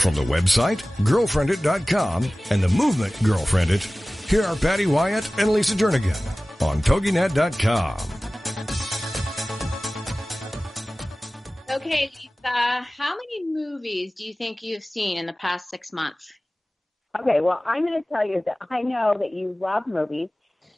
From the website, girlfriendit.com and the movement Girlfriendit, here are Patty Wyatt and Lisa Jernigan on TogiNet.com. Okay, Lisa, how many movies do you think you've seen in the past six months? Okay, well, I'm going to tell you that I know that you love movies,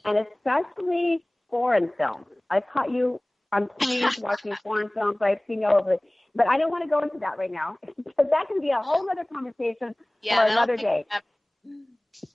and especially foreign films. I've caught you on planes watching foreign films. I've seen all of over. But I don't want to go into that right now because that can be a whole other conversation Yeah, for another day. that-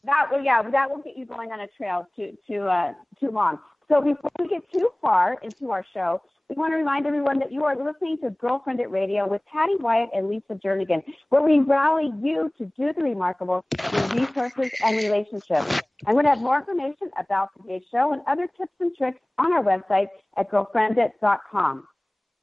That will, yeah, that will get you going on a trail too too uh, too long. So before we get too far into our show, we want to remind everyone that you are listening to GirlfriendIT Radio with Patty Wyatt and Lisa Jernigan, where we rally you to do the remarkable through resources and relationships. I'm going to have more information about today's show and other tips and tricks on our website at girlfriendit.com.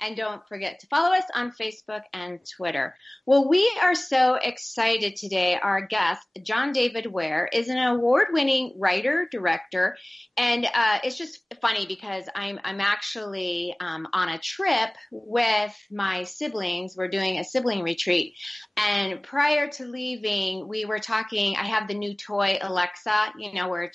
And don't forget to follow us on Facebook and Twitter. Well, we are so excited today. Our guest, John David Ware, is an award winning writer, director. And uh, it's just funny because I'm, I'm actually um, on a trip with my siblings. We're doing a sibling retreat. And prior to leaving, we were talking. I have the new toy Alexa, you know, where it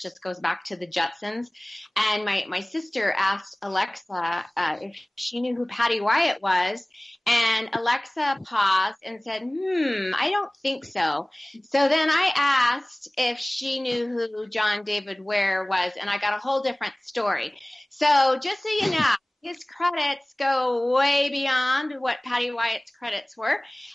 just goes back to the Jetsons. And my, my sister asked Alexa uh, if she knew who Patty Wyatt was. And Alexa paused and said, Hmm, I don't think so. So then I asked if she knew who John David Ware was, and I got a whole different story. So just so you know, his credits go way beyond what Patty Wyatt's credits were,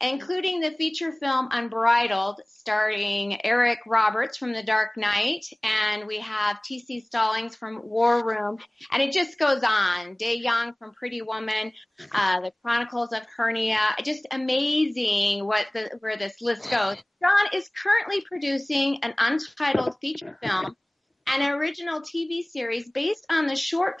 including the feature film Unbridled, starring Eric Roberts from The Dark Knight, and we have T.C. Stallings from War Room, and it just goes on. Dey Young from Pretty Woman, uh, The Chronicles of Hernia, just amazing what the, where this list goes. John is currently producing an untitled feature film an original TV series based on the short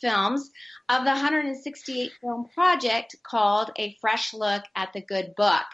films of the 168 film project called A Fresh Look at the Good Book.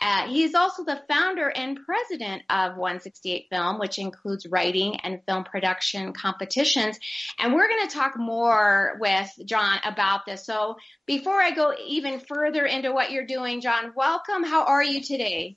Uh, he is also the founder and president of 168 Film, which includes writing and film production competitions. And we're going to talk more with John about this. So before I go even further into what you're doing, John, welcome. How are you today?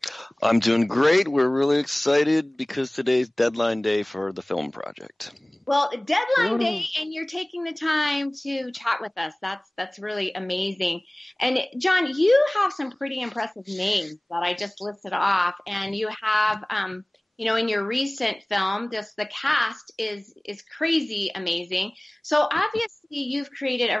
I'm doing great. We're really excited because today's deadline day for the film project. Well, deadline day, and you're taking the time to chat with us. That's that's really amazing. And John, you have some pretty impressive names that I just listed off, and you have, um, you know, in your recent film, just the cast is is crazy amazing. So obviously, you've created a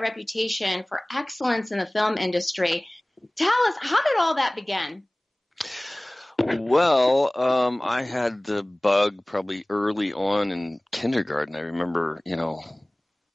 reputation for excellence in the film industry. Tell us, how did all that begin? Well, um, I had the bug probably early on in kindergarten. I remember, you know,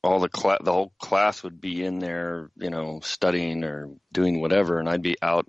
all the cla- the whole class would be in there, you know, studying or doing whatever, and I'd be out,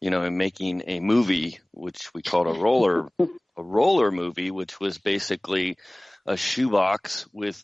you know, making a movie, which we called a roller, a roller movie, which was basically a shoebox with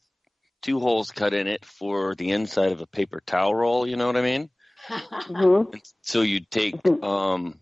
two holes cut in it for the inside of a paper towel roll. You know what I mean? Mhm. And so you'd take, um,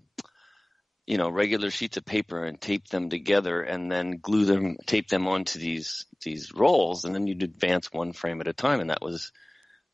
you know, regular sheets of paper and tape them together, and then glue them, tape them onto these these rolls, and then you'd advance one frame at a time, and that was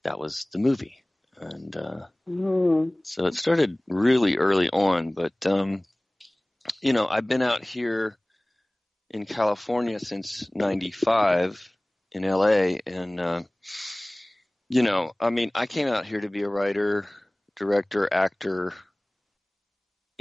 that was the movie. And uh, Mhm. so it started really early on, but um, you know, I've been out here in California since '95 in LA, and uh, you know, I mean, I came out here to be a writer, director, actor,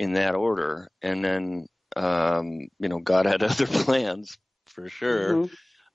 in that order, and then um, you know, God had other plans for sure. Mhm.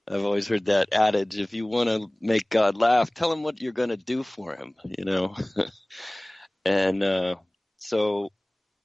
I've always heard that adage: if you want to make God laugh, tell him what you're going to do for him. You know, and uh, so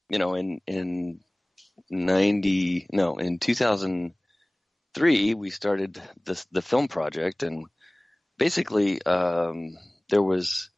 you know, in in ninety no, in two thousand three, we started the the film project, and basically um, there was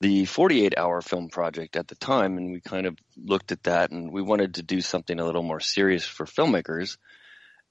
the 48 hour film project at the time and we kind of looked at that and we wanted to do something a little more serious for filmmakers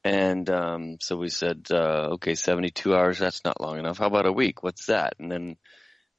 And um, so we said, uh, okay, 72 hours, that's not long enough. How about a week? What's that? And then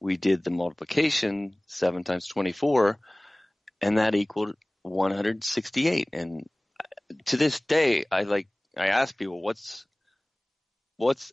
we did the multiplication, 7 times 24, and that equaled 168. And to this day, I like, I ask people, what's, what's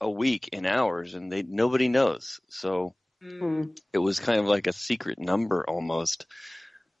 a week in hours? And they, nobody knows. So Mm. it was kind of like a secret number almost,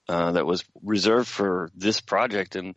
uh, that was reserved for this project. And,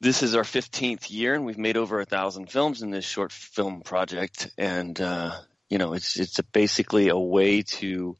this is our 15th year and we've made over a thousand films in this short film project. And, uh, you know, it's, it's a basically a way to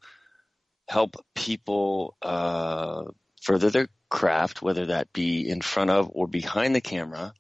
help people, uh, further their craft, whether that be in front of or behind the camera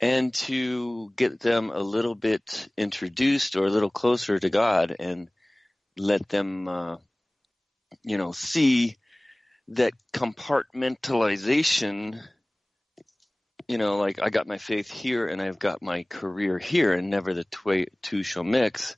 and to get them a little bit introduced or a little closer to God and let them, uh, you know, see that compartmentalization you know, like I got my faith here and I've got my career here, and never the twa- two shall mix.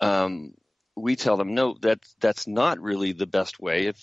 Um, we tell them no, that's that's not really the best way. If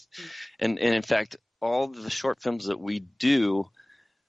and and in fact, all the short films that we do,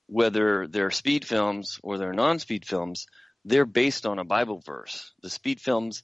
whether they're speed films or they're non-speed films, they're based on a Bible verse. The speed films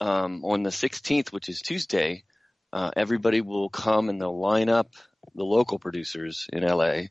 um, on the 16th, which is Tuesday, uh, everybody will come and they'll line up the local producers in LA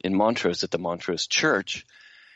in Montrose at the Montrose Church,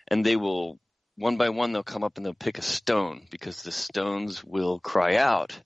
and they will one by one they'll come up and they'll pick a stone because the stones will cry out.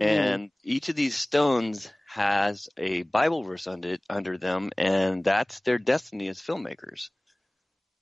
Mm. And each of these stones has a Bible verse under under them, and that's their destiny as filmmakers.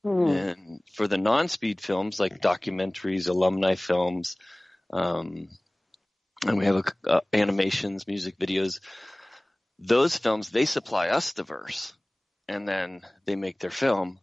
Mm. And for the non-speed films like documentaries, alumni films, um, and we have a, uh, animations, music videos. Those films they supply us the verse, and then they make their film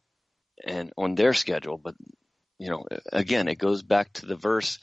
and on their schedule. But you know, again, it goes back to the verse,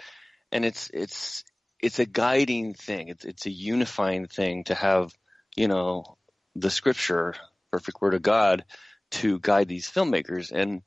and it's it's it's a guiding thing. It's it's a unifying thing to have you know the scripture, perfect word of God, to guide these filmmakers. And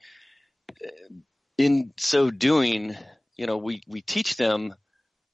in so doing, you know, we we teach them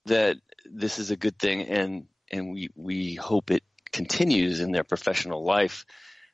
that this is a good thing, and and we we hope it continues in their professional life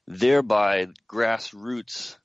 thereby grassroots,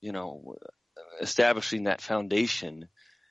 you know, establishing that foundation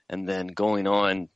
and then going on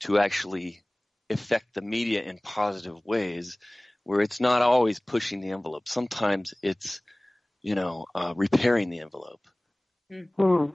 to actually affect the media in positive ways where it's not always pushing the envelope. Sometimes it's, you know, uh, repairing the envelope. Mm.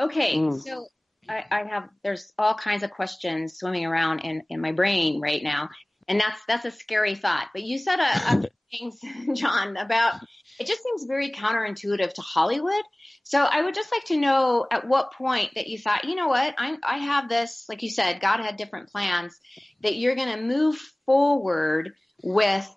Okay, Mm. so I, I have there's all kinds of questions swimming around in, in my brain right now, and that's that's a scary thought. But you said a, a things, John, about it just seems very counterintuitive to Hollywood. So I would just like to know at what point that you thought, you know what, I I have this, like you said, God had different plans that you're going to move forward with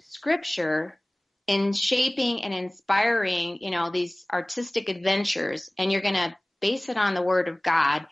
Scripture in shaping and inspiring, you know, these artistic adventures, and you're going to base it on the Word of God.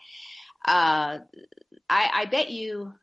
Uh, I, I bet you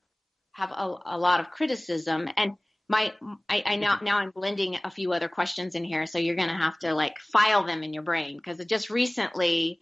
have a, a lot of criticism, and my I, I now now I'm blending a few other questions in here, so you're going to have to like file them in your brain because just recently.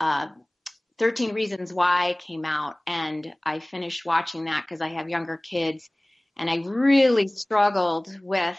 Uh, 13 Reasons Why came out, and I finished watching that because I have younger kids, and I really struggled with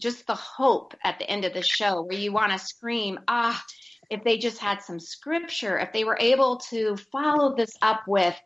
just the hope at the end of the show where you want to scream, ah, if they just had some scripture, if they were able to follow this up with,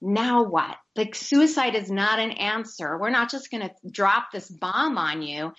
now what? Like suicide is not an answer. We're not just going to drop this bomb on you.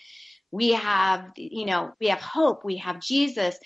We have, you know, we have hope. We have Jesus.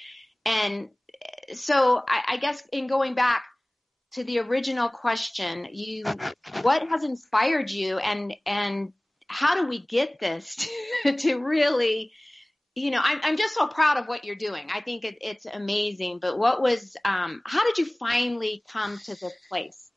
And so I, I guess in going back to the original question, you, what has inspired you and, and how do we get this to, to really, you know, I'm, I'm just so proud of what you're doing. I think it, it's amazing. But what was, um, how did you finally come to this place?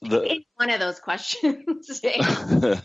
The, It's one of those questions.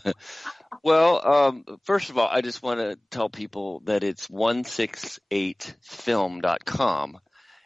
well, um, first of all, I just want to tell people that it's 168film.com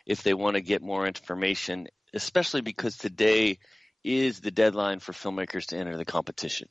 if they want to get more information, especially because today is the deadline for filmmakers to enter the competition.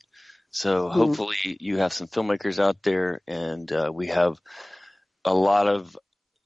So Mhm. hopefully you have some filmmakers out there and uh, we have a lot of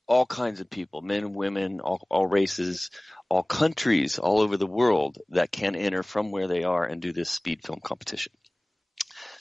all kinds of people, men, women, all, all races, all countries all over the world that can enter from where they are and do this speed film competition.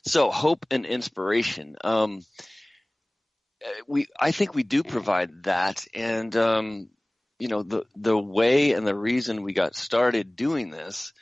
So hope and inspiration. Um, we I think we do provide that, and um, you know the the way and the reason we got started doing this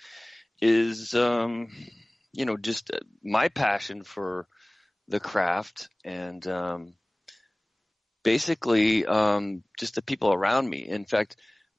is um, you know just uh, my passion for the craft and um, basically um, just the people around me. In fact,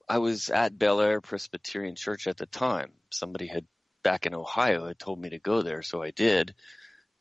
I was at Bel Air Presbyterian Church at the time. Somebody had back in Ohio had told me to go there, so I did.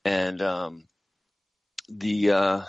And um, the uh,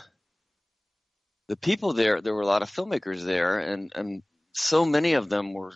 the people there, there were a lot of filmmakers there, and and so many of them were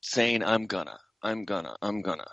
saying, "I'm gonna, I'm gonna, I'm gonna,"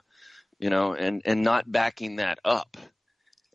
you know, and and not backing that up,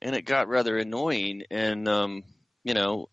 and it got rather annoying. And um, you know,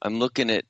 I'm looking at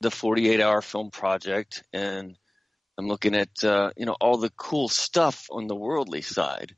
the 48 hour film project and I'm looking at uh, you know all the cool stuff on the worldly side,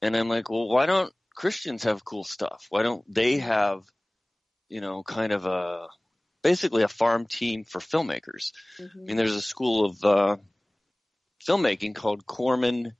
and I'm like, well, why don't Christians have cool stuff? Why don't they have you know kind of a basically a farm team for filmmakers? Mm-hmm. I mean, there's a school of uh, filmmaking called Corman.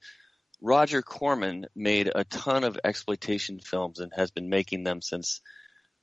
Roger Corman made a ton of exploitation films and has been making them since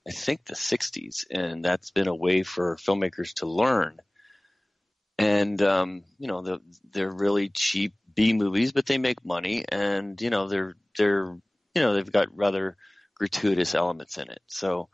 I think the 60s, and that's been a way for filmmakers to learn and um, you know the, they're really cheap B movies, but they make money, and you know they're they're you know they've got rather gratuitous elements in it. So,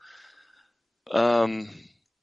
um,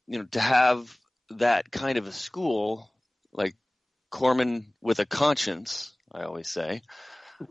you know, to have that kind of a school like Corman with a conscience, I always say.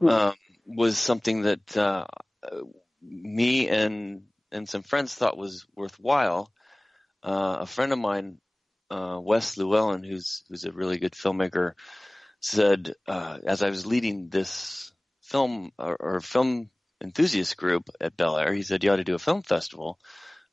Um, was something that uh, me and and some friends thought was worthwhile. Uh, a friend of mine uh, Wes Llewellyn, who's who's a really good filmmaker, said uh, as I was leading this film or, or, film enthusiast group at Bel Air, he said you ought to do a film festival.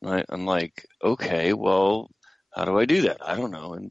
And I, I'm like, okay, well, how do I do that? I don't know. And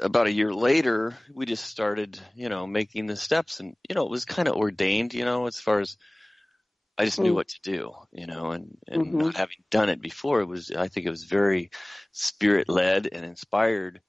about a year later, we just started, you know, making the steps, and you know, it was kind of ordained, you know, as far as I just knew mm. what to do, you know, and, and mm-hmm. not having done it before, it was, I think it was very spirit led and inspired.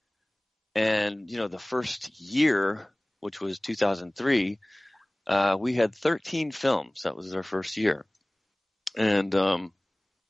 And, you know, the first year, which was 2003, uh, we had 13 films. That was our first year. And, um,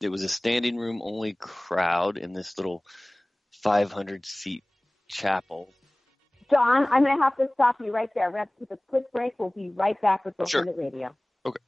it was a standing room only crowd in this little 500 seat chapel. John, I'm going to have to stop you right there. We're going to take a quick break. We'll be right back with the sure. Radio. Okay.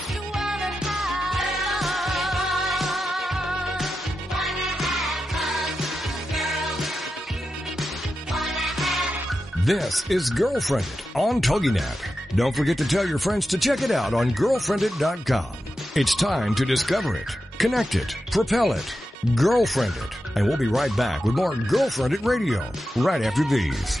This is GirlfriendIT on TogiNet. Don't forget to tell your friends to check it out on girlfriendit.com. It's time to discover it, connect it, propel it, girlfriend it. And we'll be right back with more Girlfriend GirlfriendIT Radio right after these.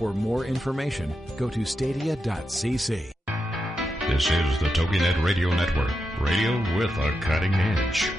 For more information, go to stadia.cc. This is the TogiNet Radio Network, radio with a cutting edge.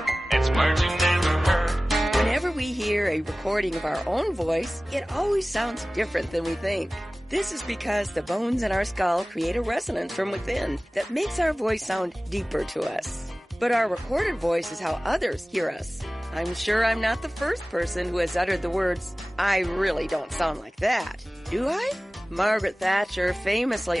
It's merging never heard. Whenever we hear a recording of our own voice, it always sounds different than we think. This is because the bones in our skull create a resonance from within that makes our voice sound deeper to us. But our recorded voice is how others hear us. I'm sure I'm not the first person who has uttered the words, I really don't sound like that. Do I? Margaret Thatcher famously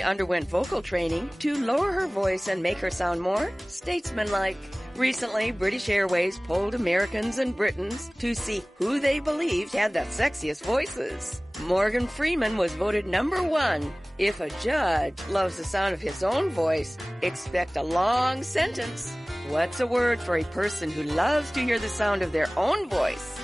underwent vocal training to lower her voice and make her sound more statesmanlike. Recently, British Airways polled Americans and Britons to see who they believed had the sexiest voices. Morgan Freeman was voted number one. If a judge loves the sound of his own voice, expect a long sentence. What's a word for a person who loves to hear the sound of their own voice?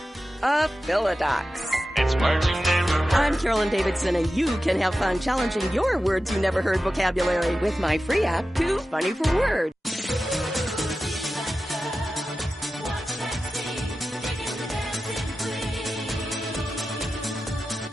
A philodox. It's words you never heard. I'm Carolyn Davidson, and you can have fun challenging your words you never heard vocabulary with my free app, Too Funny for Words.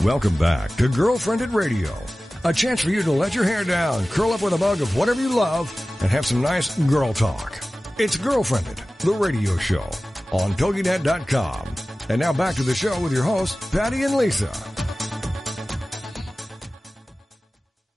Welcome back to GirlfriendIT Radio, a chance for you to let your hair down, curl up with a mug of whatever you love, and have some nice girl talk. It's GirlfriendIT, the radio show on TogiNet.com. And now back to the show with your hosts, Patty and Lisa.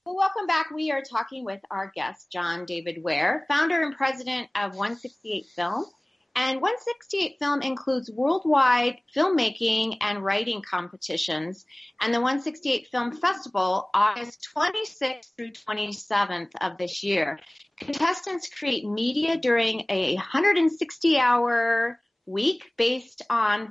Well, welcome back. We are talking with our guest, John David Ware, founder and president of 168 Film. And 168 Film includes worldwide filmmaking and writing competitions, and the 168 Film Festival, August 26th through 27th of this year. Contestants create media during a 160 hour week based on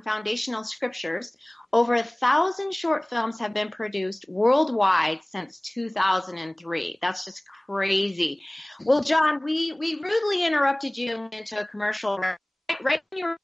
foundational scriptures. Over a thousand short films have been produced worldwide since 2003. That's just crazy. Well, John, we, we rudely interrupted you into a commercial right when you were.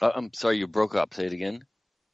Uh, I'm sorry, you broke up. Say it again.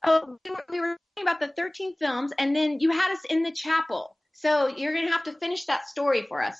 Oh, we were, we were talking about the 13 films, and then you had us in the chapel. So you're going to have to finish that story for us.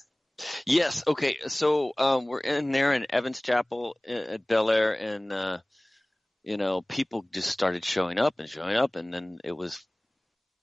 Yes. Okay. So um, we're in there in Evans Chapel uh, at Bel Air, and uh, you know, people just started showing up and showing up, and then it was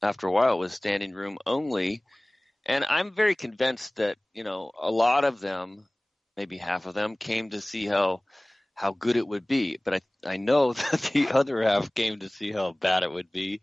after a while it was standing room only. And I'm very convinced that you know a lot of them maybe half of them came to see how how good it would be. But I I know that the other half came to see how bad it would be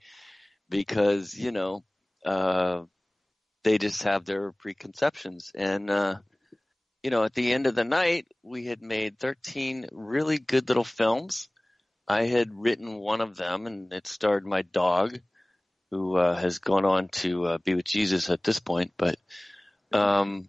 because you know uh, they just have their preconceptions and. Uh, you know, at the end of the night, we had made 13 really good little films. I had written one of them, and it starred my dog, who uh, has gone on to uh, be with Jesus at this point. But um,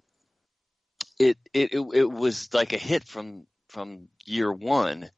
it, it it was like a hit from from year one,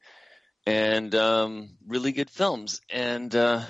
and um, really good films. And uh,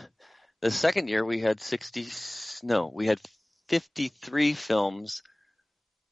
the second year we had sixty no, we had fifty three films.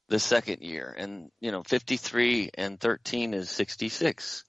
The second year, and you know, fifty three and thirteen is sixty six,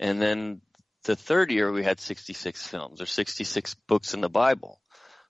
and then the third year we had sixty six films or sixty six books in the Bible.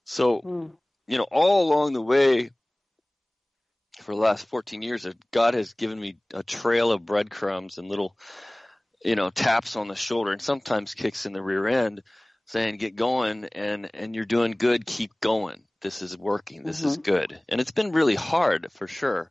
So, Mm. you know, all along the way for the last 14 years God has given me a trail of breadcrumbs and little, you know, taps on the shoulder and sometimes kicks in the rear end saying, get going and, and you're doing good. Keep going. This is working. This is good. And it's been really hard for sure,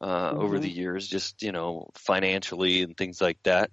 uh, over the years, just, you know, financially and things like that.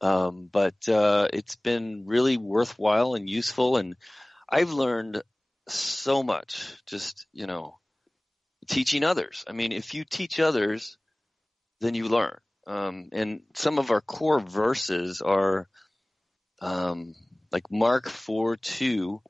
Um, but, uh, it's been really worthwhile and useful. And I've learned so much just, you know, teaching others. I mean, if you teach others, then you learn. Um, and some of our core verses are um, like Mark 4 2,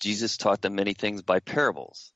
Jesus taught them many things by parables.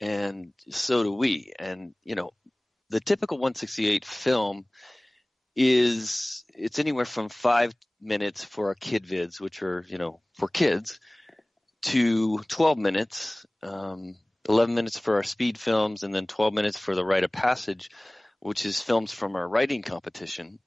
And so do we. And, you know, the typical 168 film is it's anywhere from five minutes for our kid vids, which are, you know, for kids, to 12 minutes, um, 11 minutes for our speed films, and then 12 minutes for the Rite of Passage, which is films from our writing competition,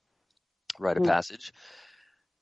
Rite of Mm. Passage.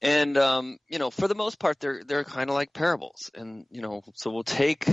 And um, you know, for the most part, they're they're kind of like parables, and you know, so we'll take,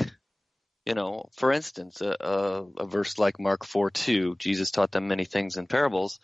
you know, for instance, a, a, a verse like Mark four two, Jesus taught them many things in parables,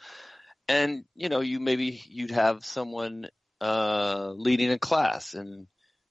and you know, you maybe you'd have someone uh, leading a class, and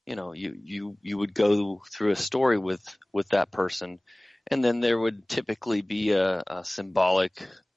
you know, you you you would go through a story with with that person, and then there would typically be a, a symbolic,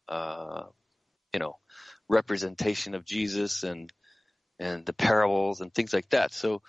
uh, you know, representation of Jesus and and the parables and things like that. So,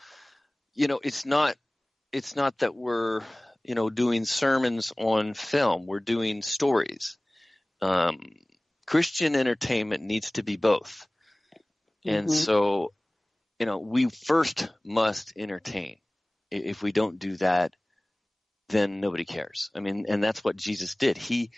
you know, it's not it's not that we're you know doing sermons on film. We're doing stories. Um, Christian entertainment needs to be both, and Mhm. so you know we first must entertain. If we don't do that, then nobody cares. I mean, and that's what Jesus did. He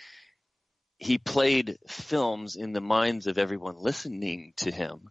he played films in the minds of everyone listening to him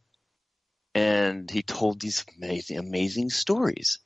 and he told these amazing, amazing stories.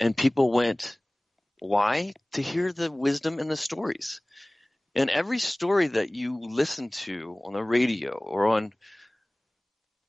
And people went, why? To hear the wisdom in the stories. And every story that you listen to on the radio or on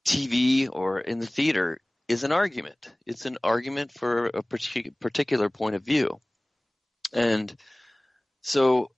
TV or in the theater is an argument. It's an argument for a particular point of view. And so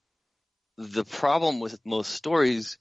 the problem with most stories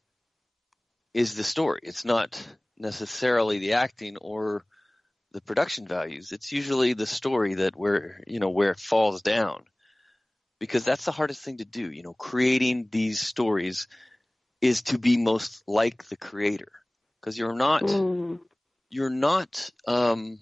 is the story. It's not necessarily the acting or the production values. It's usually the story that where you know where it falls down, because that's the hardest thing to do. You know, creating these stories is to be most like the creator, because you're not Mm. you're not um,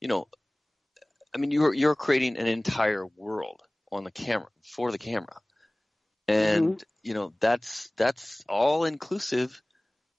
you know, I mean you're you're creating an entire world on the camera for the camera, and you know that's that's all inclusive.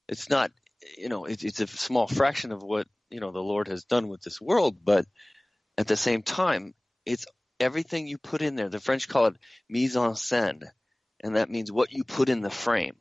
It's not you know it's, it's a small fraction of what you know the Lord has done with this world, but at the same time, it's everything you put in there. The French call it mise en scène, and that means what you put in the frame.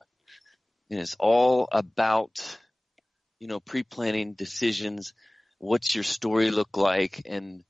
And it's all about you know pre-planning decisions. What's your story look like, and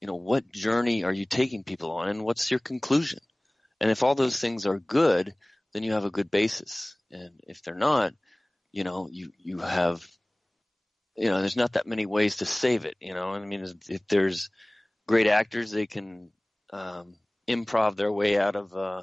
you know what journey are you taking people on, and what's your conclusion? And if all those things are good, then you have a good basis. And if they're not, you know, you you have, you know, there's not that many ways to save it. You know, I mean, if there's great actors, they can um, improv their way out of uh,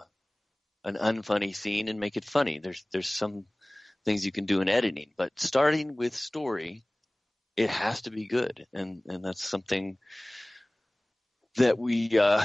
an unfunny scene and make it funny. There's there's some things you can do in editing, but starting with story, it has to be good, and and that's something that we uh,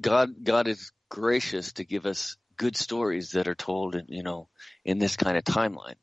God God is gracious to give us good stories that are told in you know in this kind of timeline.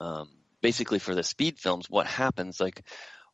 Um, basically, for the speed films, what happens like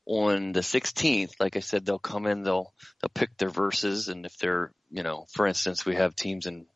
on the 16th, like I said, they'll come in, they'll they'll pick their verses, and if they're you know, for instance, we have teams in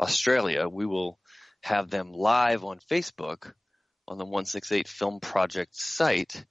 Australia, we will have them live on Facebook on the 168 Film Project site,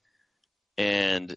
and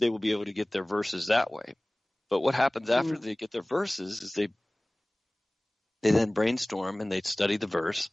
they will be able to get their verses that way. But what happens after they get their verses is they they then brainstorm and they study the verse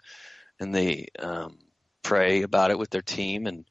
and they um, pray about it with their team and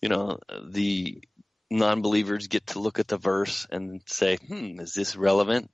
you know the non-believers get to look at the verse and say hmm is this relevant?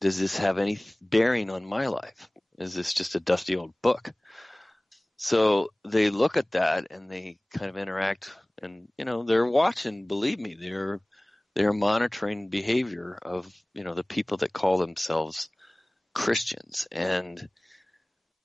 Does this have any bearing on my life? Is this just a dusty old book? So they look at that and they kind of interact and you know they're watching believe me they're they're monitoring behavior of you know the people that call themselves Christians and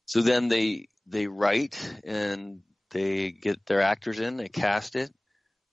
so then they they write and they get their actors in they cast it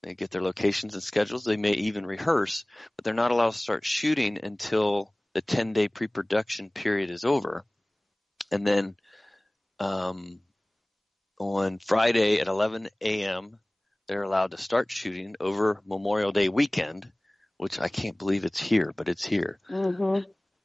they get their locations and schedules they may even rehearse but they're not allowed to start shooting until the 10 day pre-production period is over and then um, on Friday at 11 a.m. they're allowed to start shooting over Memorial Day weekend which I can't believe it's here, but it's here. hmm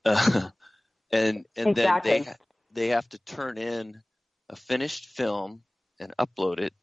Uh, and and Exactly. then they they have to turn in a finished film and upload it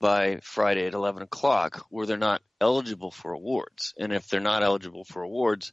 by Friday at eleven o'clock, where they're not eligible for awards. And if they're not eligible for awards,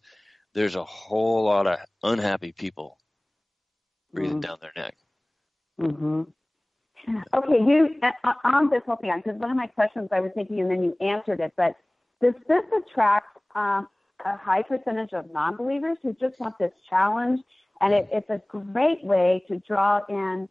there's a whole lot of unhappy people breathing Mm. down their neck. hmm Okay, you uh, on this whole thing, because one of my questions I was thinking, and then you answered it, but does this attract um, a high percentage of non-believers who just want this challenge? And it, it's a great way to draw in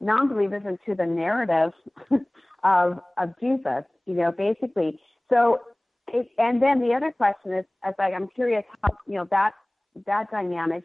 non-believers into the narrative of of Jesus. You know, basically. So, it, and then the other question is, as I, I'm curious how you know that that dynamic.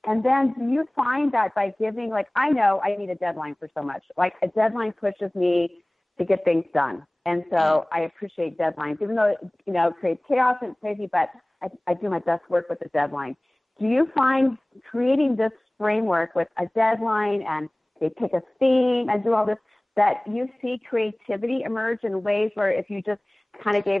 And then do you find that by giving, like, I know I need a deadline for so much. Like, a deadline pushes me to get things done. And so mm-hmm. I appreciate deadlines, even though, you know, it creates chaos and crazy, but I, I do my best work with the deadline. Do you find creating this framework with a deadline and they pick a theme and do all this, that you see creativity emerge in ways where if you just kind of gave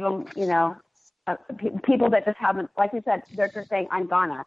them, you know, uh, pe- people that just haven't, like you said, they're just saying, I'm gonna.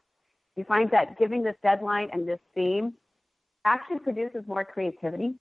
You find that giving this deadline and this theme actually produces more creativity?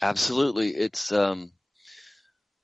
Absolutely, it's um,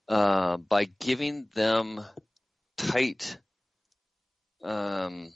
uh, by giving them tight um,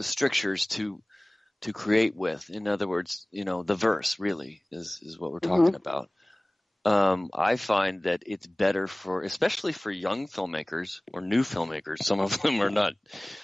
strictures to to create with. In other words, you know, the verse really is is what we're talking about. Um, I find that it's better for, especially for young filmmakers or new filmmakers. Some of them are not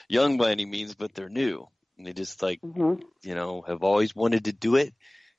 young by any means, but they're new. And they just like, hmm you know, have always wanted to do it.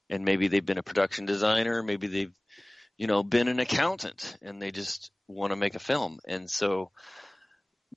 And maybe they've been a production designer, maybe they've, you know, been an accountant and they just want to make a film. And so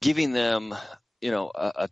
giving them, you know, a, a,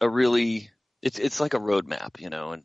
a really, it's, it's like a roadmap, you know, and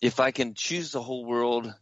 if I can choose the whole world,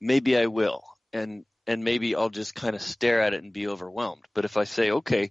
maybe I will. And, and maybe I'll just kind of stare at it and be overwhelmed. But if I say, okay,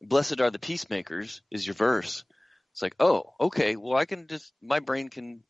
blessed are the peacemakers is your verse, it's like, oh, okay, well, I can just, my brain can,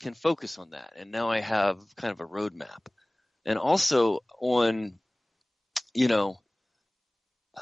can focus on that. And now I have kind of a roadmap. And also on, you know,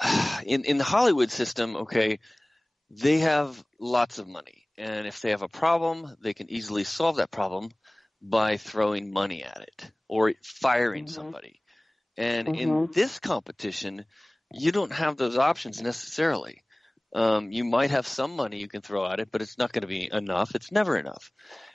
in, in the Hollywood system, okay, they have lots of money. And if they have a problem, they can easily solve that problem by throwing money at it or firing mm-hmm. somebody. And mm-hmm. in this competition, you don't have those options necessarily. Um, you might have some money you can throw at it, but it's not going to be enough. It's never enough.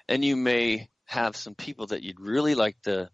And you may have some people that you'd really like to,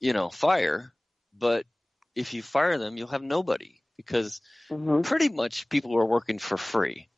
you know, fire, but if you fire them, you'll have nobody because mm-hmm. pretty much people are working for free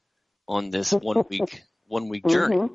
on this one week one week journey. Mm-hmm.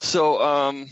So um,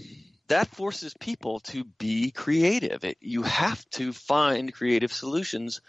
that forces people to be creative. It, you have to find creative solutions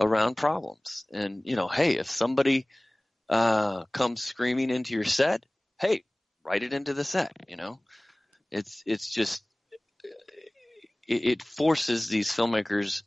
around problems. And you know, hey, if somebody uh, comes screaming into your set, hey, write it into the set. You know, it's it's just it, it forces these filmmakers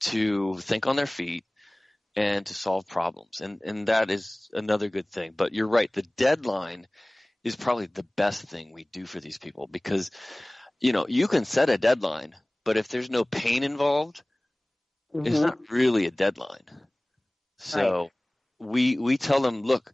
to think on their feet and to solve problems. And and that is another good thing. But you're right, the deadline is probably the best thing we do for these people because you know, you can set a deadline, but if there's no pain involved, mm-hmm. it's not really a deadline. So right. we we tell them, look,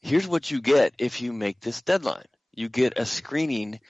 here's what you get if you make this deadline. You get a screening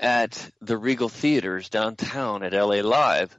at the Regal Theaters downtown at LA Live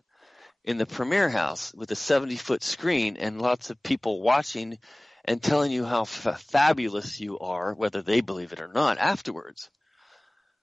in the premiere house with a 70 foot screen and lots of people watching and telling you how f- fabulous you are, whether they believe it or not afterwards.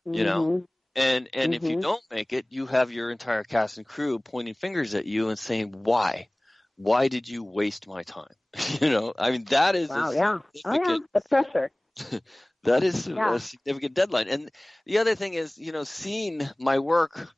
Mm-hmm. You know, mm-hmm. and and mm-hmm. if you mm-hmm. don't make it, you have your entire cast and crew pointing fingers at you and saying, "Why? Why did you waste my time?" you know, I mean, that is wow, yeah, oh yeah, the pressure. that is yeah. a significant deadline. And the other thing is, you know, seeing my work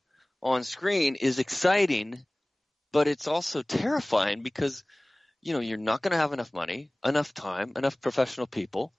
on screen is exciting but it's also terrifying because you know you're not going to have enough money, enough time, enough professional people.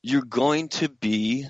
You're going to be,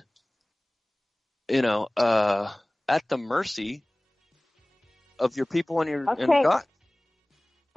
you know, uh, at the mercy of your people and your okay. and God.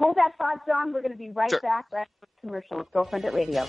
Hold that thought, John. We're going to be right sure. back right after commercials. GirlfriendIT Radio.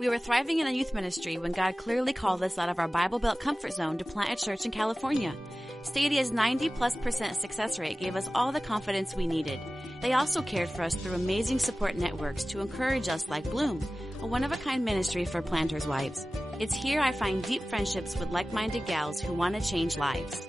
We were thriving in a youth ministry when God clearly called us out of our Bible Belt comfort zone to plant a church in California. Stadia's 90 plus percent success rate gave us all the confidence we needed. They also cared for us through amazing support networks to encourage us like Bloom, a one-of-a-kind ministry for planters' wives. It's here I find deep friendships with like-minded gals who want to change lives.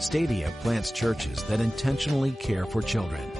Stadia plants churches that intentionally care for children.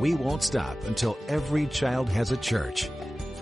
We won't stop until every child has a church.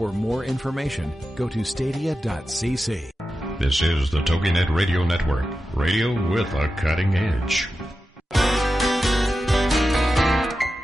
For more information, go to stadia.cc. This is the TogiNet Radio Network, radio with a cutting edge.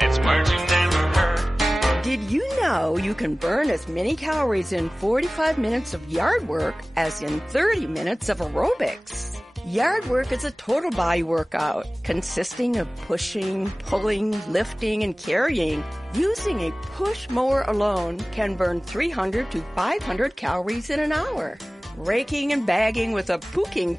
It's words you never heard. Did you know you can burn as many calories in 45 minutes of yard work as in 30 minutes of aerobics? Yard work is a total body workout consisting of pushing, pulling, lifting, and carrying. Using a push mower alone can burn 300 to 500 calories in an hour. Raking and bagging with a pooking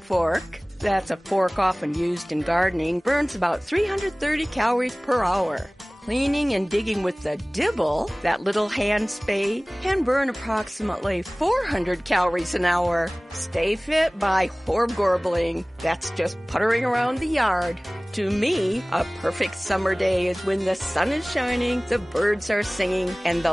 fork, that's a fork often used in gardening, burns about 330 calories per hour. Cleaning and digging with the dibble, that little hand spade, can burn approximately 400 calories an hour. Stay fit by horgorbling. That's just puttering around the yard. To me, a perfect summer day is when the sun is shining, the birds are singing, and the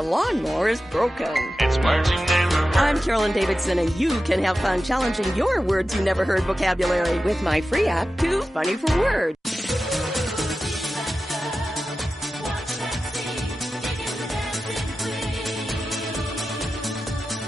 lawnmower is broken. It's words you never heard. I'm Carolyn Davidson, and you can have fun challenging your words you never heard vocabulary with my free app, Too Funny for Words.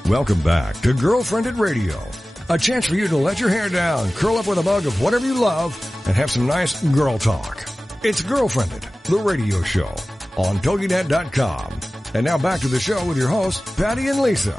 Welcome back to GirlfriendIT Radio. A chance for you to let your hair down, curl up with a mug of whatever you love, and have some nice girl talk. It's GirlfriendIT, the radio show on TogiNet.com. And now back to the show with your hosts, Patty and Lisa.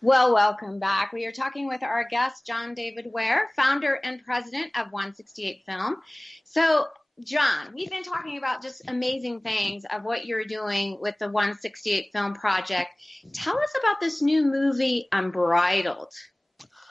Well, welcome back. We are talking with our guest, John David Ware, founder and president of 168 Film. So, John, we've been talking about just amazing things of what you're doing with the 168 Film Project. Tell us about this new movie, Unbridled.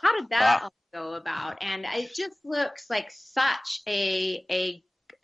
How did that all go about? And it just looks like such a a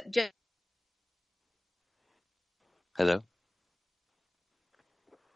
just Hello.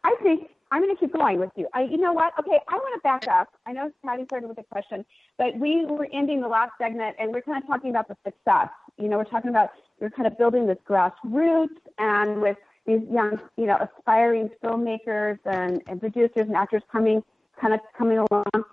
I think I'm going to keep going with you. I, you know what? Okay, I want to back up. I know Patty started with a question, but we were ending the last segment and we're kind of talking about the success. You know, we're talking about we're kind of building this grassroots and with these young, you know, aspiring filmmakers and, and producers and actors coming, kind of coming along.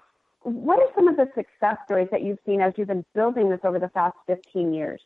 What are some of the success stories that you've seen as you've been building this over the past 15 years?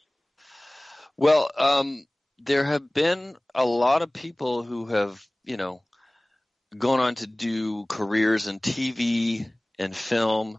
Well, um, there have been a lot of people who have, you know, gone on to do careers in TV and film,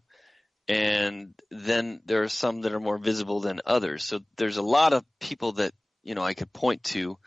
and then there are some that are more visible than others. So there's a lot of people that you know I could point to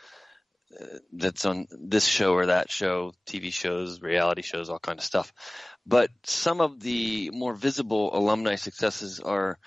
uh, that's on this show or that show, TV shows, reality shows, all kind of stuff. But some of the more visible alumni successes are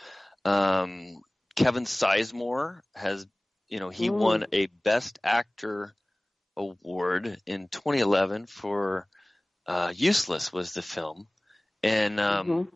um, Kevin Sizemore has, you know, he Ooh. won a Best Actor award in 2011 for uh, Useless was the film, and um, Mhm.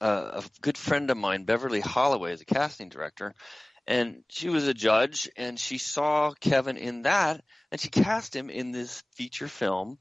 uh, a good friend of mine, Beverly Holloway, is a casting director, and she was a judge, and she saw Kevin in that, and she cast him in this feature film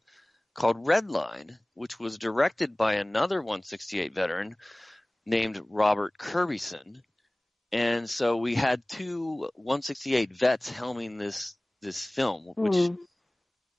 called Redline, which was directed by another 168 veteran named Robert Kirbyson. And so we had two 168 vets helming this this film, which Mm.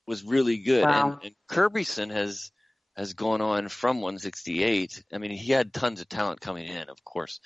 was really good. Wow. And, and Kirbyson has has gone on from 168. I mean, he had tons of talent coming in, of course,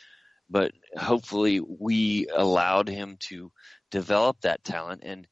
but hopefully we allowed him to develop that talent. And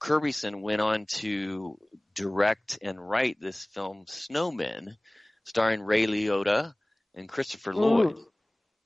Kirbyson went on to direct and write this film Snowmen, starring Ray Liotta and Christopher Lloyd. Mm.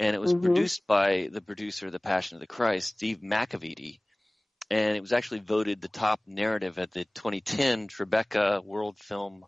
And it was Mhm. produced by the producer of The Passion of the Christ, Steve McEveety. And it was actually voted the top narrative at the 2010 Tribeca World Film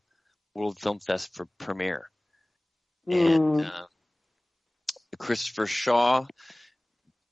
World Film Fest for premiere. And Mm. uh, Christopher Shaw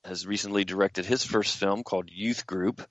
has recently directed his first film called Youth Group.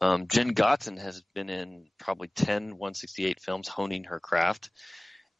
Um, Jenn Gotzon has been in probably 10 168 films, honing her craft,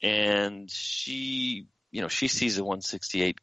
and she, you know, she sees the 168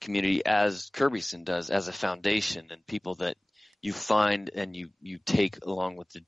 community as Kirbyson does, as a foundation and people that you find and you you take along with the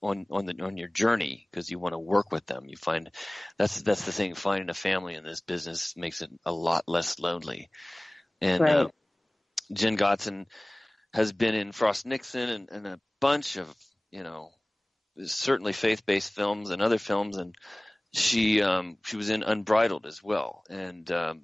on on the on your journey because you want to work with them. You find that's that's the thing. Finding a family in this business makes it a lot less lonely. And Right. uh, Jenn Gotzon has been in Frost Nixon and, and a bunch of you know certainly faith based films and other films and she um she was in Unbridled as well and um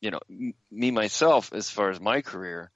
you know m- me myself as far as my career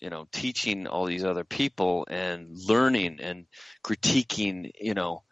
you know teaching all these other people and learning and critiquing you know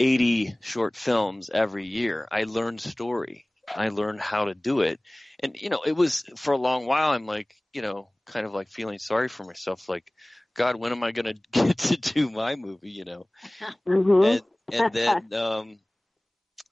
80 short films every year. I learned story. I learned how to do it. And you know it was for a long while i'm like you know kind of like feeling sorry for myself like god when am i going to get to do my movie? You know? Mhm. and and then um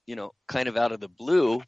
you know kind of out of the blue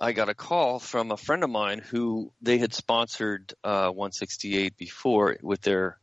i got a call from a friend of mine who they had sponsored uh 168 before with their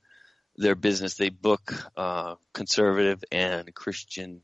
their business. They book uh conservative and christian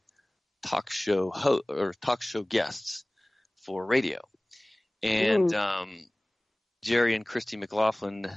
talk show ho- or talk show guests for radio. And um jerry and christy mclaughlin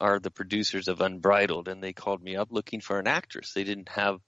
are the producers of unbridled and they called me up looking for an actress. They didn't have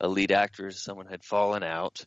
a lead actress someone had fallen out.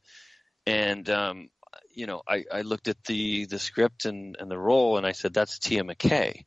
And um you know i i looked at the the script and and the role and i said that's tia mckay.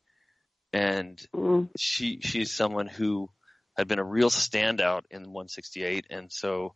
And Mm. she she's someone who had been a real standout in 168 and so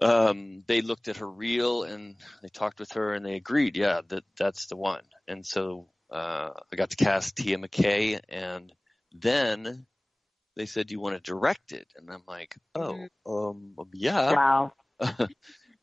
um they looked at her reel and they talked with her and they agreed yeah that that's the one. And so uh i got to cast tia mckay and then they said do you want to direct it? And i'm like oh um yeah. Wow.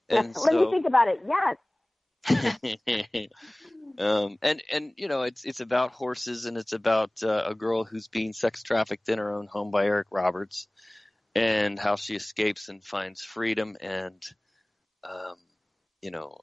and Let me think about it. Yes. um, and and you know it's it's about horses and it's about uh, a girl who's being sex trafficked in her own home by Eric Roberts, and how she escapes and finds freedom and um, you know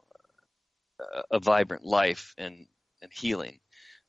a, a vibrant life and and healing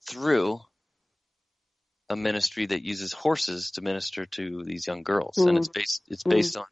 through a ministry that uses horses to minister to these young girls, mm. and it's based it's based mm. on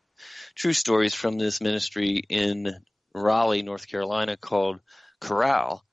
true stories from this ministry in Raleigh, North Carolina, called Corral,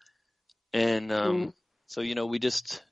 and um, mm. so you know we just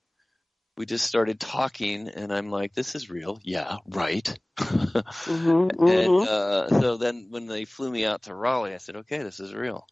we just started talking, and I'm like, this is real, yeah, right. mm-hmm, mm-hmm. And uh, so then when they flew me out to Raleigh, I said, okay, this is real,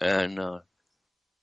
and uh,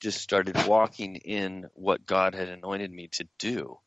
just started walking in what God had anointed me to do,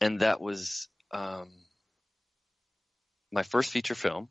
and that was um, my first feature film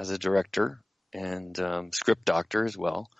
as a director and um, script doctor as well.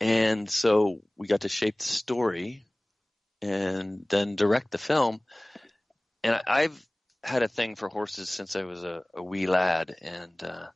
And so we got to shape the story and then direct the film. And I've had a thing for horses since I was a, a wee lad, and uh,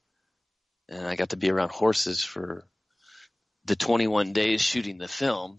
and I got to be around horses for the 21 days shooting the film,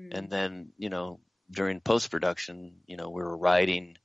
mm. and then you know during post production, you know we were riding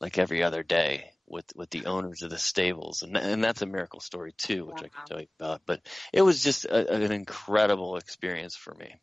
like every other day with with the owners of the stables, and and that's a miracle story too, which wow. I can tell you about. But it was just a, an incredible experience for me.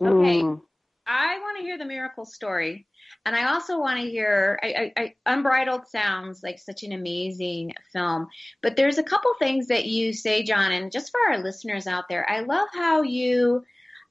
Okay, mm. I want to hear the miracle story, and I also want to hear. I, I, I, Unbridled sounds like such an amazing film, but there's a couple things that you say, John, and just for our listeners out there, I love how you.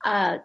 Uh,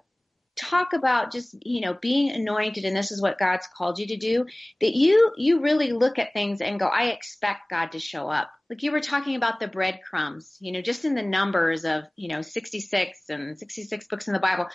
talk about just you know being anointed and this is what God's called you to do that you you really look at things and go I expect God to show up. Like you were talking about the breadcrumbs you know just in the numbers of you know 66 and 66 books in the Bible.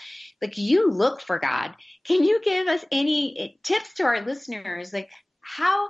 Like you look for God. Can you give us any eh, tips to our listeners? Like how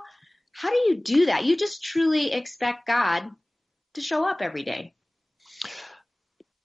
how do you do that? You just truly expect God to show up every day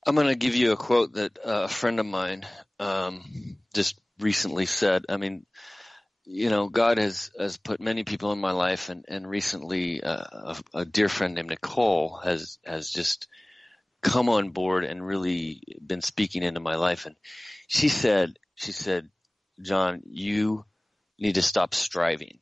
I'm going to give you a quote that uh, a friend of mine um, just recently said. I mean, you know, God has has put many people in my life, and and recently uh, a, a dear friend named Nicole has has just come on board and really been speaking into my life. And she said, she said, John, you need to stop striving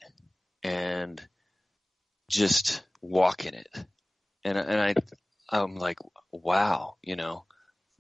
and just walk in it. And and I I'm like, wow, you know,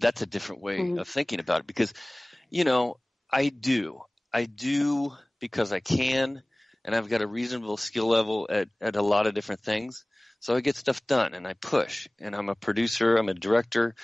that's a different way mm-hmm. of thinking about it because, you know, I do. I do because I can and I've got a reasonable skill level at, at a lot of different things. So I get stuff done and I push and I'm a producer, I'm a director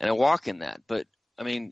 and I walk in that. But I mean,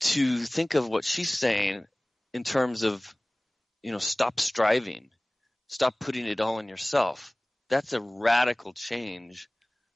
to think of what she's saying in terms of, you know, stop striving, stop putting it all on yourself. That's a radical change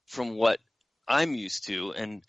from what I'm used to. And,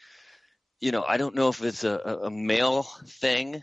you know, I don't know if it's a, a male thing,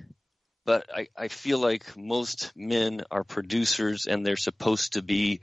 but I, I feel like most men are producers and they're supposed to be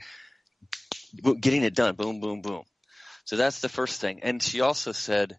getting it done. Boom, boom, boom. So that's the first thing. And she also said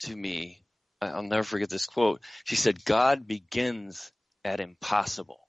to me, I'll never forget this quote. She said, God begins at impossible.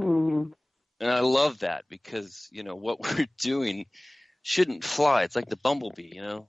Mm-hmm. And I love that because, you know, what we're doing shouldn't fly. It's like the bumblebee, you know,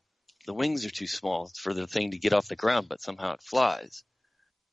the wings are too small for the thing to get off the ground, but somehow it flies.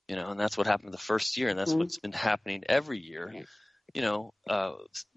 You know, and that's what happened the first year, and that's mm-hmm. what's been happening every year. You know, uh,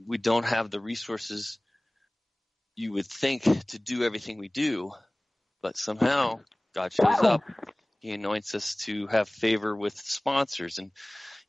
we don't have the resources you would think to do everything we do, but somehow God shows up. He anoints us to have favor with sponsors, and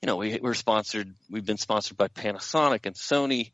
you know, we, we're sponsored. We've been sponsored by Panasonic and Sony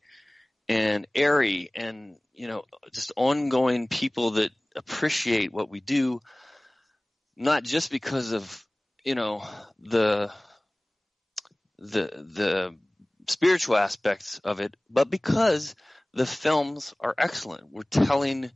and Arri, and you know, just ongoing people that appreciate what we do, not just because of you know the the the spiritual aspects of it, but because the films are excellent. We're telling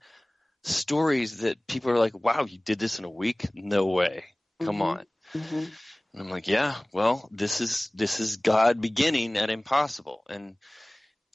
stories that people are like, "Wow, you did this in a week? No way! Come mm-hmm. on!" Mm-hmm. And I'm like, "Yeah, well, this is this is God beginning at impossible." And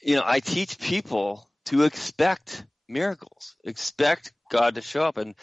you know, I teach people to expect miracles, expect God to show up, and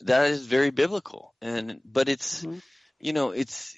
that is very biblical. And but it's mm-hmm. you know it's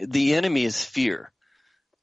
the enemy is fear,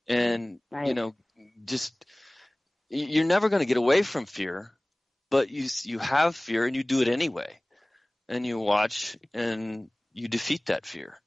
and right. you know just you're never going to get away from fear, but you you have fear and you do it anyway, and you watch and you defeat that fear.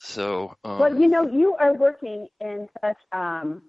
So, um, well, you know, you are working in such um,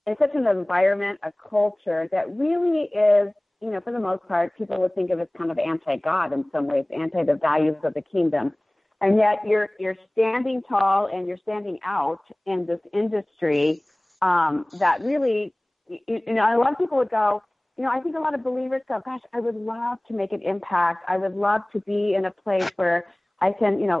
in such an environment, a culture that really is, you know, for the most part, people would think of as kind of anti-God in some ways, anti the values of the kingdom, and yet you're you're standing tall and you're standing out in this industry um, that really, you, you know, a lot of people would go, you know, I think a lot of believers go, gosh, I would love to make an impact. I would love to be in a place where I can, you know,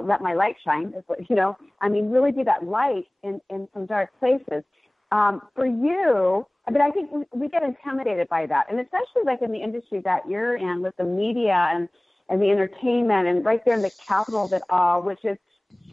let my light shine. You know, I mean, really be that light in, in some dark places. Um, for you, I mean, I think we, we get intimidated by that, and especially like in the industry that you're in with the media and and the entertainment, and right there in the capital of it all, which is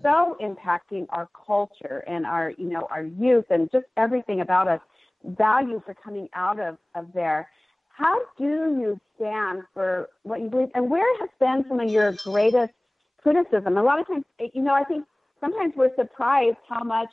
so impacting our culture and our, you know, our youth and just everything about us. Value for coming out of of there. How do you stand for what you believe, and where has been some of your greatest criticism. A lot of times, you know, I think sometimes we're surprised how much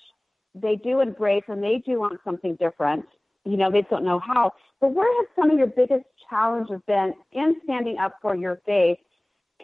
they do embrace and they do want something different. You know, they don't know how. But where have some of your biggest challenges been in standing up for your faith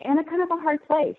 in a kind of a hard place?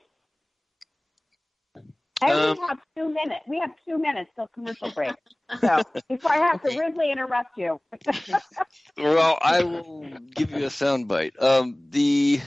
And um, we have two minutes. We have two minutes till commercial break. So before I have to rudely interrupt you. well, I will give you a soundbite. Um, the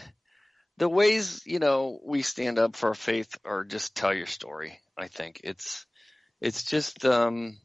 the ways you know we stand up for our faith are just tell your story. I think it's it's just um,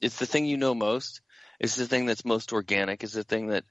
it's the thing you know most. It's the thing that's most organic. It's the thing that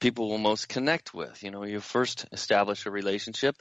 people will most connect with. You know, you first establish a relationship,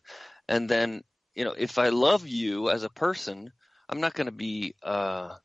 and then you know if I love you as a person, I'm not going to be uh,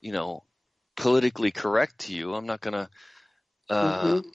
you know politically correct to you. I'm not going to uh, mm-hmm.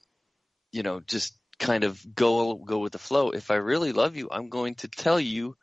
you know just kind of go go with the flow. If I really love you, I'm going to tell you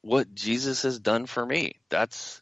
what Jesus has done for me. That's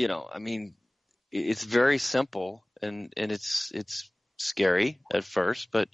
you know, I mean, it's very simple and and it's it's scary at first, but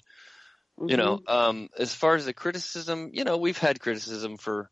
mm-hmm. you know, mm-hmm. um, as far as the criticism, you know, we've had criticism for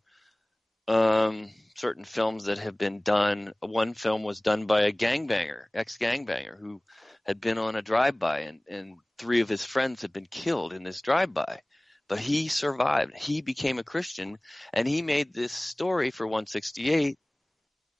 um, certain films that have been done. One film was done by a gangbanger, ex gangbanger, who had been on a drive-by and, and three of his friends had been killed in this drive-by. But he survived. He became a Christian and he made this story for 168.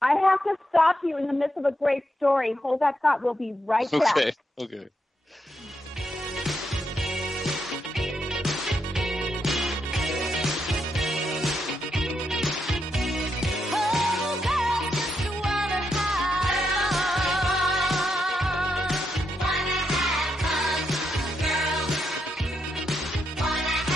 I have to stop you in the midst of a great story. Hold that thought. We'll be right back. Okay. Okay.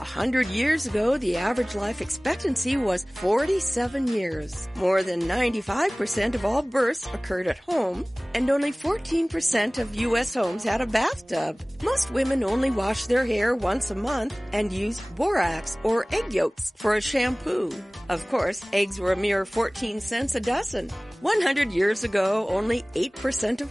A hundred years ago, the average life expectancy was 47 years. More than 95% of all births occurred at home, and only 14% of U.S. homes had a bathtub. Most women only wash their hair once a month and use borax or egg yolks for a shampoo. Of course, eggs were a mere 14 cents a dozen. 100 years ago, only 8% of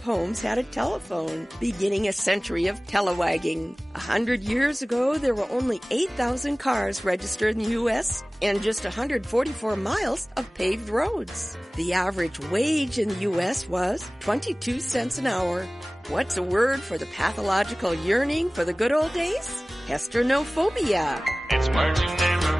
homes had a telephone, beginning a century of telewagging. 100 years ago, there were only 8,000 cars registered in the U.S. and just 144 miles of paved roads. The average wage in the U.S. was 22 cents an hour. What's a word for the pathological yearning for the good old days? Hesternopothia. It's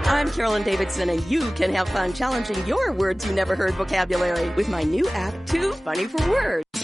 I'm Carolyn Davidson, and you can have fun challenging your words you never heard vocabulary with my new app, Too Funny for Words.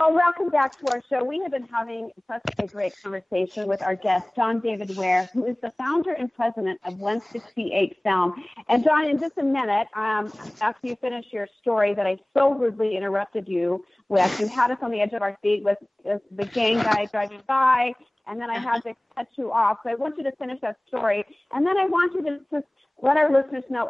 Well, welcome back to our show. We have been having such a great conversation with our guest, John David Ware, who is the founder and president of 168 Film. And John, in just a minute, um, after you finish your story that I so rudely interrupted you with, you had us on the edge of our seat with, with the gang guy driving by, and then I had to cut you off. So I want you to finish that story, and then I want you to just let our listeners know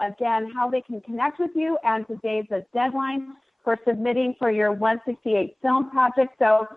again how they can connect with you and today's deadline for submitting for your 168 film project. So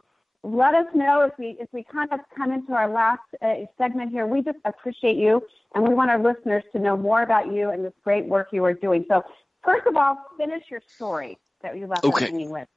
let us know if we if we kind of come into our last uh, segment here. We just appreciate you, and we want our listeners to know more about you and this great work you are doing. So first of all, finish your story that you left okay. us with.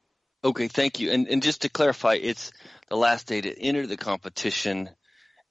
Okay, thank you. And and just to clarify, it's the last day to enter the competition,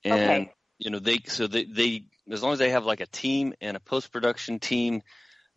and okay. you know they so they they as long as they have like a team and a post production team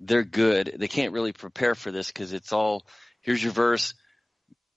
they're good. They can't really prepare for this because it's all here's your verse,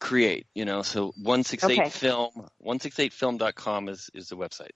create, you know. So one six eight film Okay. film, 168film.com is is the website.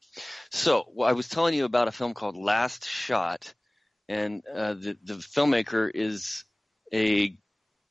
So well, I was telling you about a film called Last Shot, and uh, the the filmmaker is a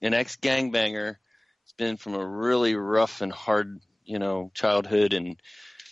an ex gangbanger. It's been from a really rough and hard, you know, childhood and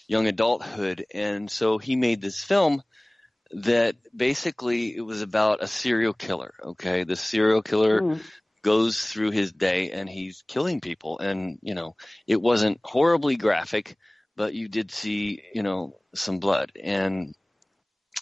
young adulthood, and so he made this film that basically it was about a serial killer. Okay, the serial killer Mm. goes through his day and he's killing people, and you know it wasn't horribly graphic, but you did see you know some blood, and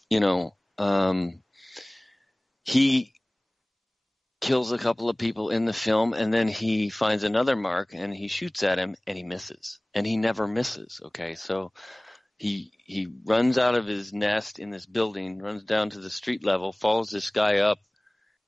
you know um, he kills a couple of people in the film and then he finds another mark and he shoots at him and he misses and he never misses okay so he he runs out of his nest in this building, runs down to the street level, follows this guy up,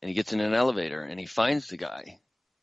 and he gets in an elevator and he finds the guy,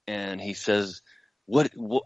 and he says, "What? what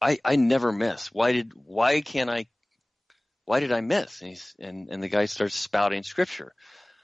I I never miss. Why did why can't I? Why did I miss?" And he's and and the guy starts spouting scripture.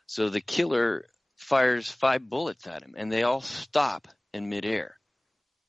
So the killer fires five bullets at him, and they all stop in midair.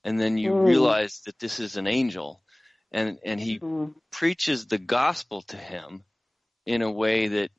And then you Mm. realize that this is an angel, and and he Mm. preaches the gospel to him in a way that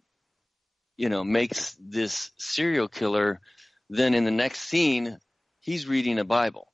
you know makes this serial killer then in the next scene he's reading a bible.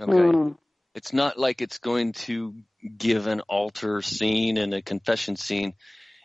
Okay? Mm. it's not like it's going to give an altar scene and a confession scene.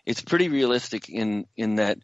It's pretty realistic in in that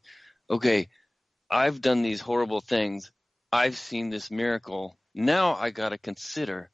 okay i've done these horrible things. I've seen this miracle. Now i got to consider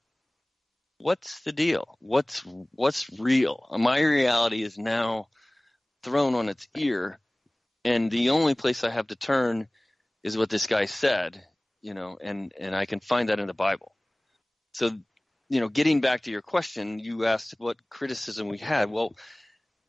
what's the deal? What's what's real? My reality is now thrown on its ear and the only place i have to turn is what this guy said you know and and i can find that in the bible. So you know getting back to your question you asked what criticism we had. Well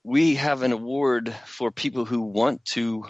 we have an award for people who want to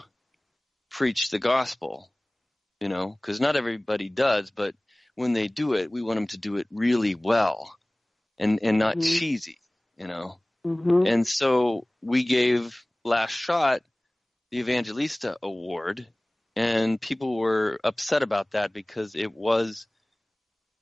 preach the gospel you know because not everybody does but when they do it we want them to do it really well and and not Mhm. cheesy you know Mhm. and so we gave Last Shot the Evangelista Award, and people were upset about that because it was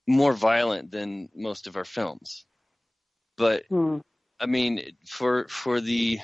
more violent than most of our films. But Mm. I mean, for for the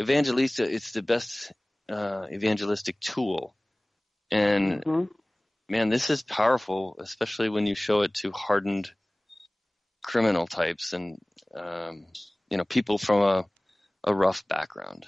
Evangelista, it's the best uh, evangelistic tool, and Mhm. man, this is powerful, especially when you show it to hardened criminal types and um, you know people from a a rough background.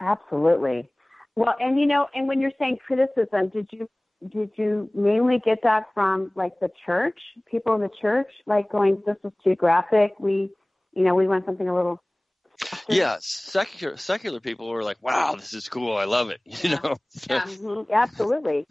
Absolutely. Well, and you know, and when you're saying criticism, did you did you mainly get that from like the church, people in the church, like going, "This is too graphic. We, you know, we want something a little." Yeah, secular secular people were like, "Wow, this is cool. I love it." You know. So, Yeah, mhm, absolutely.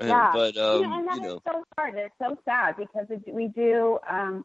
Yeah. But you um, know, and that you is so hard. It's so sad because it, we do, um,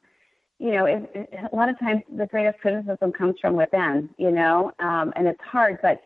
you know, it, it, a lot of times the greatest criticism comes from within, you know, um, and it's hard, but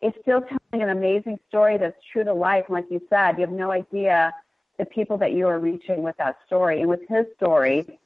it's still telling an amazing story that's true to life. And like you said, you have no idea the people that you are reaching with that story and with his story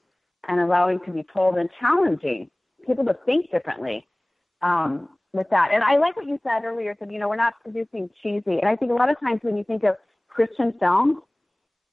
and allowing to be told and challenging people to think differently um, with that. And I like what you said earlier, that, you know, we're not producing cheesy. And I think a lot of times when you think of Christian films,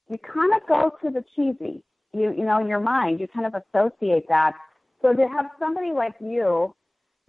you kind of go to the cheesy. you you know in your mind you kind of associate that. So to have somebody like you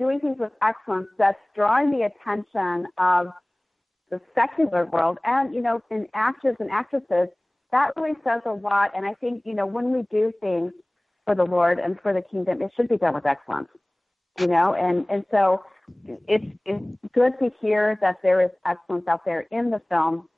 doing things with excellence that's drawing the attention of the secular world and you know in actors and actresses that really says a lot and i think you know when we do things for the lord and for the kingdom it should be done with excellence you know and and so it's it's good to hear that there is excellence out there in the film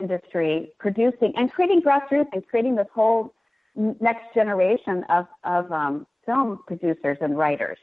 industry producing and creating grassroots and creating this whole next generation of of um, film producers and writers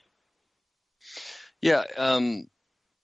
yeah um,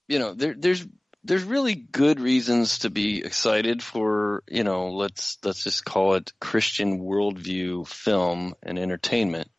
you know there, there's there's really good reasons to be excited for you know let's let's just call it Christian worldview film and entertainment.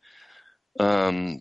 Um,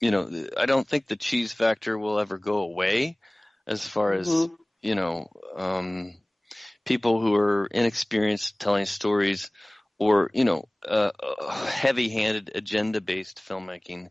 you know, I don't think the cheese factor will ever go away, as far as mm-hmm. you know, um, people who are inexperienced telling stories, or you know, uh, heavy-handed agenda-based filmmaking.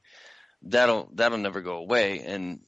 That'll that'll never go away, and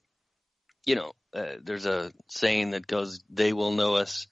you know, uh, there's a saying that goes, "They will know us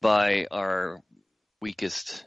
by our weakest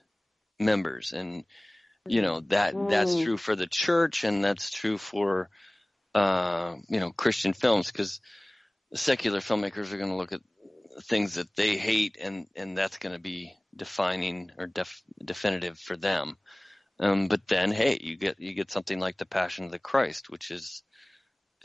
members," and you know that that's mm. true for the church, and that's true for uh, you know Christian films because secular filmmakers are going to look at things that they hate, and and that's going to be defining or def, definitive for them. Um, but then, hey, you get you get something like the Passion of the Christ, which is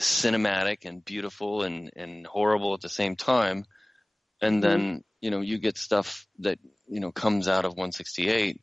cinematic and beautiful and, and horrible at the same time. And mm-hmm. then, you know, you get stuff that, you know, comes out of 168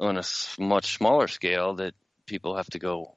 on a much smaller scale that people have to go,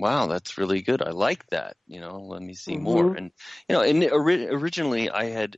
wow, that's really good. I like that. You know, let me see mm-hmm. more. And, you know, and ori- originally I had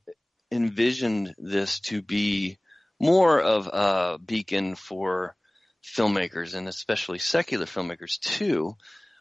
envisioned this to be more of a beacon for filmmakers and especially secular filmmakers too,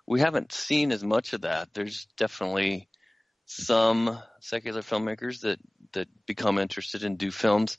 we haven't seen as much of that. There's definitely some secular filmmakers that that become interested and do films,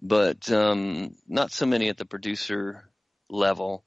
but um, not so many at the producer level.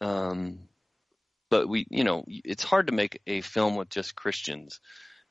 Um, but we, you know, it's hard to make a film with just Christians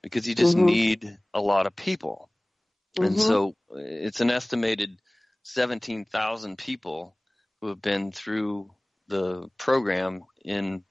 because you just mm-hmm. need a lot of people, mm-hmm. and so it's an estimated seventeen thousand people who have been through the program in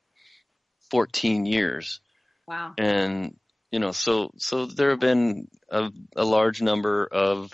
14 years. Wow. And you know, so so there have been a, a large number of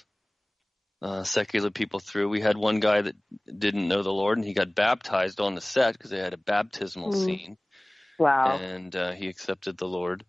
uh, secular people through. We had one guy that didn't know the Lord, and he got baptized on the set because they had a baptismal mm. scene. Wow! And uh, he accepted the Lord.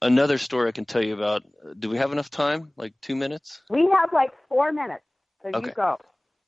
Another story I can tell you about. Do we have enough time? Like two minutes? We have like four minutes. So okay. you go.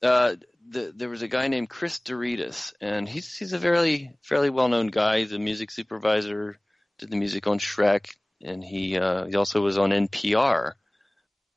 Uh, the, there was a guy named Chris Douridas, and he's he's a fairly fairly well known guy. He's a music supervisor, did the music on Shrek, and he uh, he also was on NPR.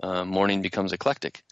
Uh, Morning becomes eclectic.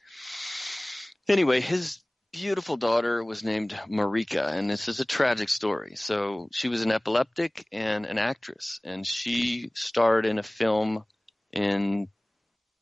Anyway, his beautiful daughter was named Marika, and this is a tragic story. So she was an epileptic and an actress, and she starred in a film in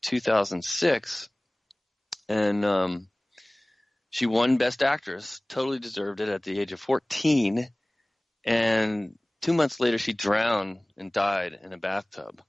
2006, and um, she won Best Actress, totally deserved it at the age of 14. And two months later, she drowned and died in a bathtub.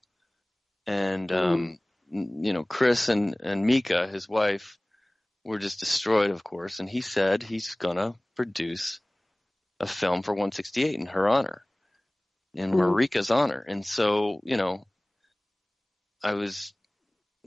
And, um, you know, Chris and, and Mika, his wife, were just destroyed, of course. And he said he's to produce a film for 168 in her honor, in mm. Marika's honor. And so, you know, I was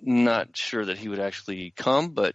not sure that he would actually come, but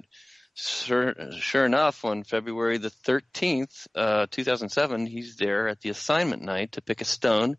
sure, sure enough, on February the 13th, uh, 2007, he's there at the assignment night to pick a stone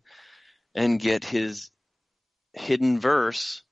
and get his hidden verse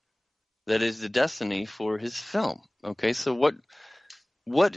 that is the destiny for his film. Okay, so what what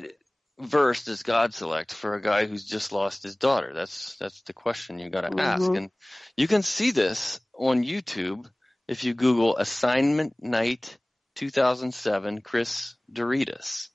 verse does God select for a guy who's just lost his daughter? That's that's the question you got to mm-hmm. ask, and you can see this on YouTube if you Google "Assignment Night 2007 Chris Douridas."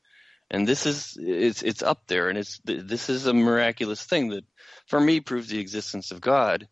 and this is it's it's up there and it's this is a miraculous thing that for me proves the existence of god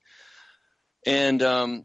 and um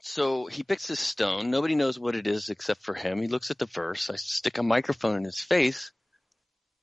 so he picks this stone nobody knows what it is except for him he looks at the verse i stick a microphone in his face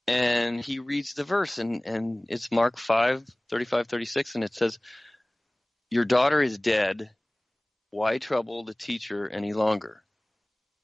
and he reads the verse and and it's mark 5 35 36 and it says your daughter is dead why trouble the teacher any longer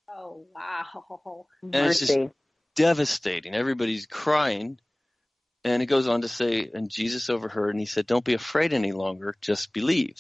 oh wow and it's just devastating. Everybody's crying. And it goes on to say, and Jesus overheard and he said, Don't be afraid any longer, just believe.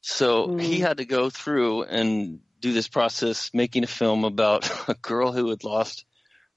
So mm. he had to go through and do this process making a film about a girl who had lost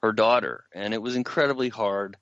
her daughter. And it was incredibly hard.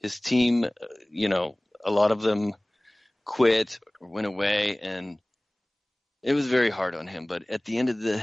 His team, uh, you know, a lot of them quit or went away and it was very hard on him. But at the end of the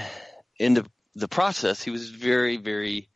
end of the process, he was very, very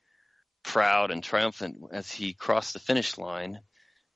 proud and triumphant as he crossed the finish line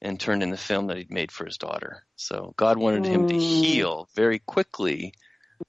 and turned in the film that he'd made for his daughter. So God wanted mm. him to mm. heal very quickly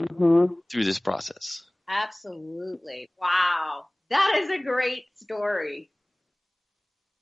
mm-hmm. through this process. Absolutely. Wow. That is a great story.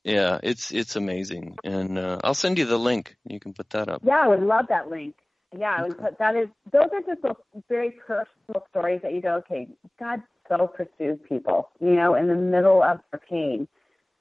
Yeah, it's it's amazing, and uh, I'll send you the link. You can put that up. Yeah, I would love that link. Yeah, okay. put, that is those are just those very personal stories that you go, okay, God so pursues people, you know, in the middle of their pain,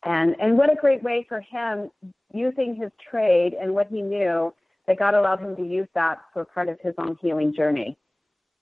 and and what a great way for him using his trade and what he knew that God allowed him to use that for part of his own healing journey,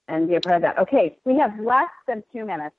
and be a part of that. Okay, we have less than two minutes,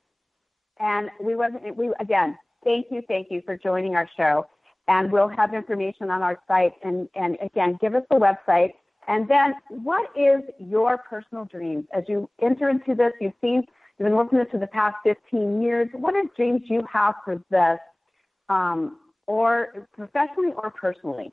and we wasn't we again thank you, thank you for joining our show. And we'll have information on our site. And, and again, give us the website. And then, what is your personal dreams as you enter into this? You've seen, you've been working this for the past 15 years. What are dreams you have for this, um, or professionally or personally?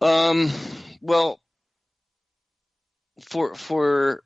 Um, well, for for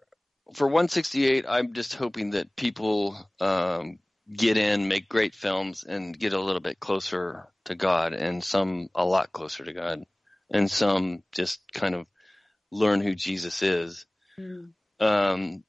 for 168, I'm just hoping that people um, get in, make great films, and get a little bit closer to God, and some a lot closer to God, and some just kind of learn who Jesus is. Mm. Um,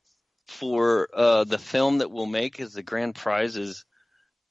for uh, the film that we'll make is the grand prize is,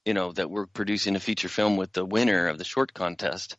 you know, that we're producing a feature film with the winner of the short contest.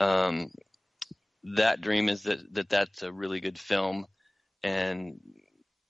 Um, that dream is that, that that's a really good film and,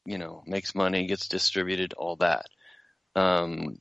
you know, makes money, gets distributed, all that. Um,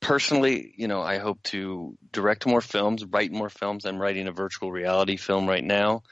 personally, you know, I hope to direct more films, write more films. I'm writing a virtual reality film right now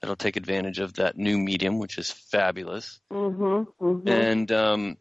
that'll take advantage of that new medium, which is fabulous. Mm-hmm, mm-hmm. And um,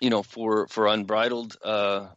you know, for for Unbridled, uh,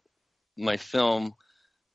my film,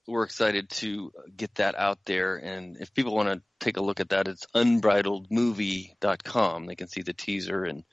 we're excited to get that out there. And if people want to take a look at that, it's unbridledmovie.com. They can see the teaser and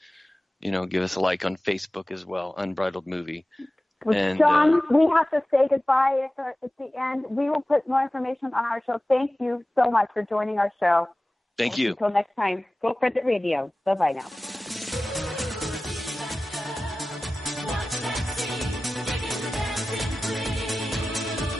you know, give us a like on Facebook as well, Unbridled Movie. Well, and, John, uh, we have to say goodbye at, at the end. We will put more information on our show. Thank you so much for joining our show. Thank you. Until next time, Girlfriendit Radio. Bye bye now.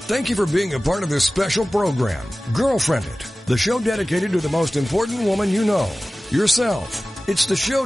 Thank you for being a part of this special program, Girlfriendit, the show dedicated to the most important woman you know, yourself. It's the show